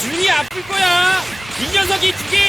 준이 아플 거야. 이 녀석이 죽인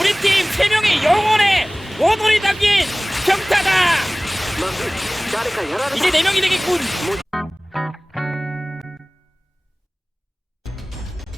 우리 팀 세 명의 영혼의 원혼이 담긴 평타다. まずい誰かやられ 이제 네 명이 되겠군.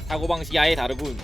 사고 방식이 아예 다르군.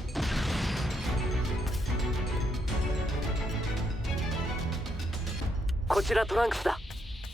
こちらトランクスだ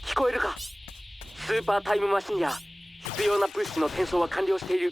聞こえるかスーパータイムマシンや必要な物資の転送は完了している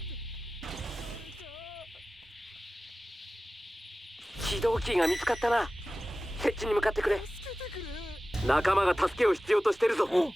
起動キーが見つかったな設置に向かってくれ仲間が助けを必要としてるぞ 어?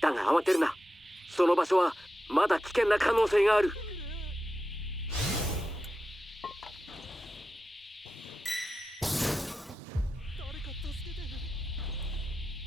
だが慌てるなその場所はまだ危険な可能性がある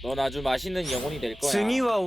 넌 아주 맛있는 영혼이 될 거야. 次は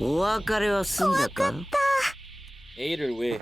お別れは済んだか A를 왜?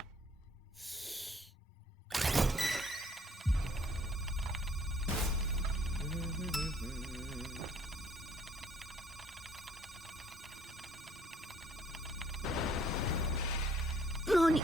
何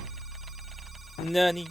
나니?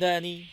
나니?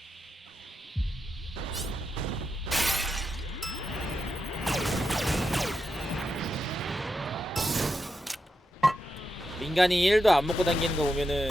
민간이 1도 안 먹고 당기는 거 보면은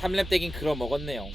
삼렙 떼긴 그거 먹었네요.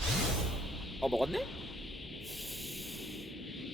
어 먹었네?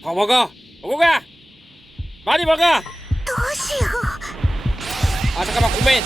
더 먹어! 먹어 가! 많이 먹어! どうしよ 아 잠깐만 고멘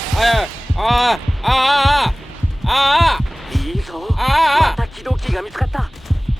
아아아아아아 아, 아, いいぞああまた起動キーが見つかった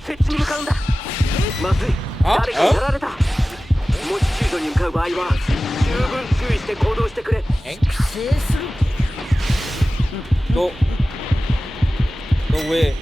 設置に向かうんだまずいあ誰かやられたもし救助に向かう場合は十分注意して行動してくれ 엥? う制する 너, 너 왜?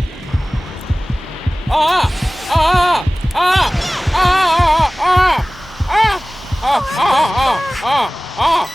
아, 아, 아, 아, 아, 아, 아, 아, 아, 아, 아, 아, 아, 怖いよ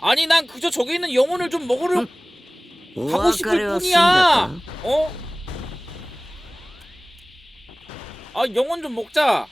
아니 난 그저 저기 있는 영혼을 좀 먹으러 가고 싶을 뿐이야. 어? 아 영혼 좀 먹자.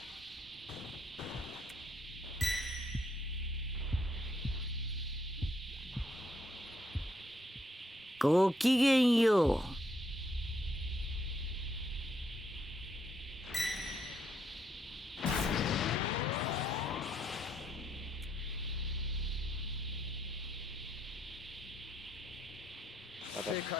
고기겐요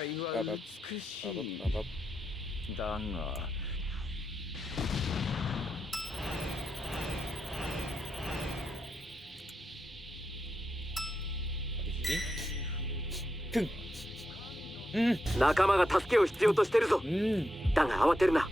界は美しいだが 어디지? 등. 음, 仲間が助けを必要としてるぞ 음. だが慌てるな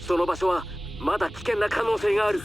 その場所はまだ危険な可能性がある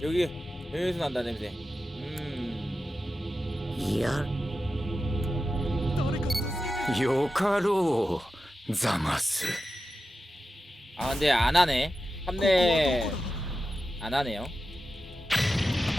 여기 여기서 난다 냄새. 음. いや よかろうザマス 아 근데 안 하네. 3대 안 하네요.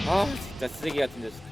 아 진짜 쓰레기 같은 자식.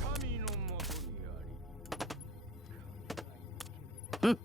神のもとにあり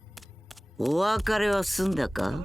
お別れは済んだか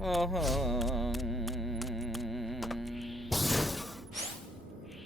어허.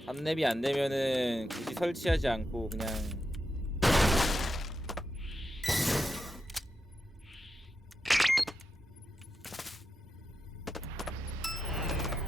3렙이 안 되면은 굳이 설치하지 않고 그냥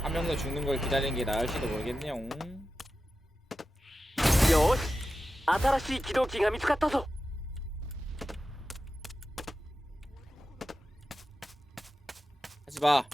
한 명 더 죽는 걸 기다리는 게 나을지도 모르겠네요. よし新しい起動機が見つかったぞ 하지 마.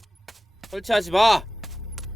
설치하지 마.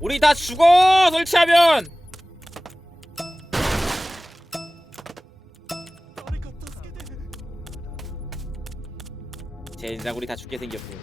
우리 다 죽어. 설치하면. 젠장 우리 다 죽게 생겼고.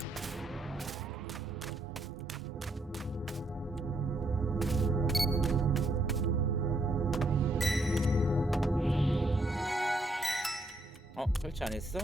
어 설치 안 했어?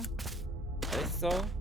잘했어.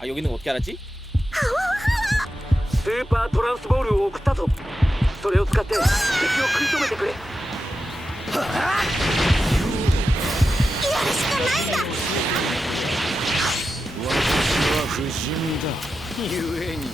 아 여기 있는 거 어떻게 알았지? スーパートランスボールを送ったぞそれを使って敵を食い止めてくれやるしかないんだ私は不死身だゆえに「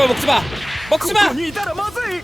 제발 먹지 마. 먹지 마. にいたらまずい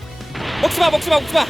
먹지 마. 먹지 마. 먹지 마.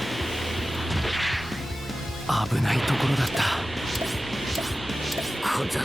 危ないところだった小僧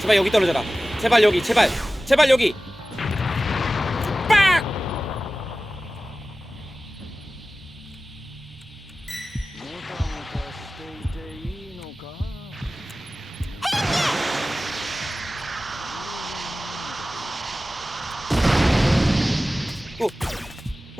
제발 여기 떨어져라. 제발 여기. 제발. 제발 여기.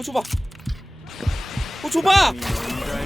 줘봐. 어 줘봐!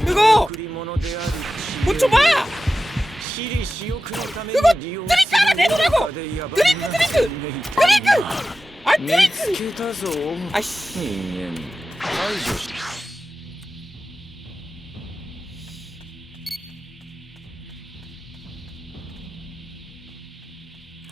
이거! 어 줘봐! 이거 드링크 하나 내놓으라고! 드링크 드링크! 드링크! 아 드링크! 아이씨.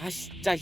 아 진짜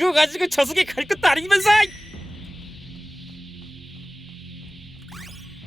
그거 가지고 저 속에 갈 것도 아니면서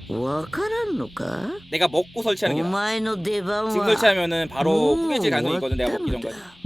わからんのか 내가 먹고 お 설치하는 게 나아. 前の出番 지금 は 설치하면은 바로 もう 후계질 가능성이 終わ 있거든. った 내가 먹기 の 전까지. だ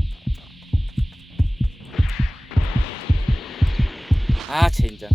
아 젠장.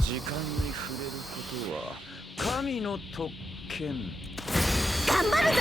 時間に触れることは神の特権頑張るぞ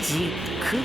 じっくり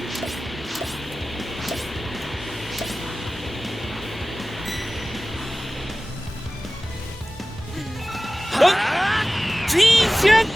뒤졌다!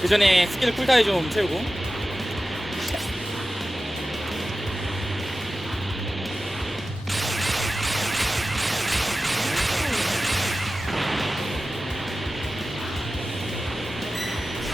그 전에 스킬 쿨타임 좀 채우고.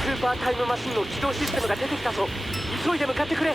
스ーパータイムマシンの起動システムが出てきたぞ急いで向かってくれ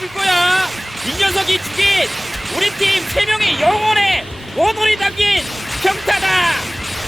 준이 아플 거야. 이 녀석이 죽인 우리 팀 세 명의 영혼의 원혼이 담긴 평타다.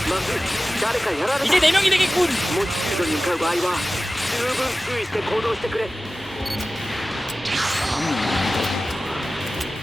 まず誰かやられた 이제 네 명이 되겠군. もし救助に向かう場合は十分注意して行動してくれ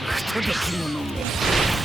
不届き者め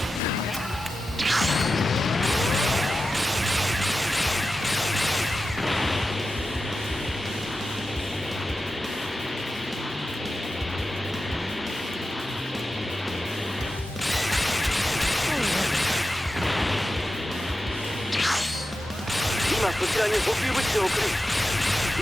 今そちらに補給物資を送る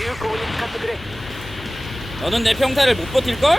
有効に使ってくれ 너는 내 평타를 못 버틸 걸?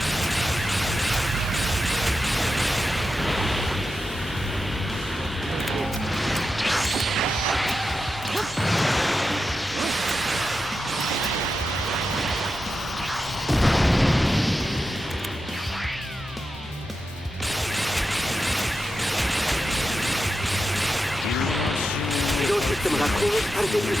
攻撃されている危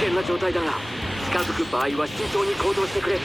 険な状態だが近づく場合は慎重に行動してくれ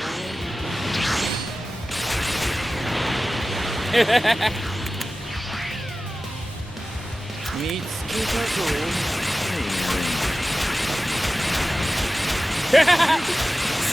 見つけたぞ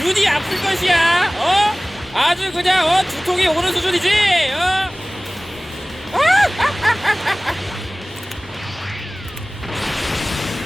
준이 아플 것이야. 어? 아주 그냥 어 두통이 오는 수준이지. 어?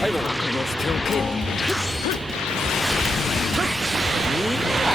아이고,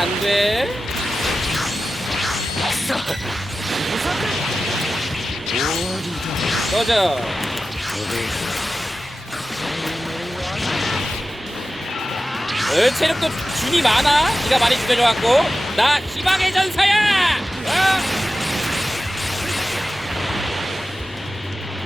안 돼. 아싸! 어, 체력도 준이 많아. 니가 많이 죽여줘갖고. 나 희망의 전사야! 어?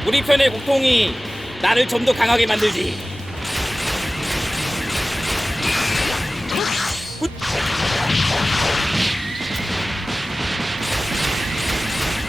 우리 편의 고통이 나를 좀 더 강하게 만들지.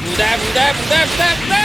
무다 무다 무다 무다 무다.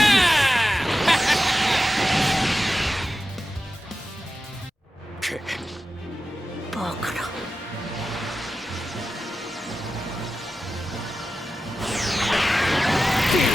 먹으러.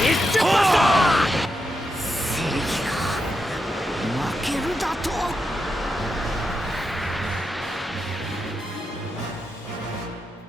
이쪽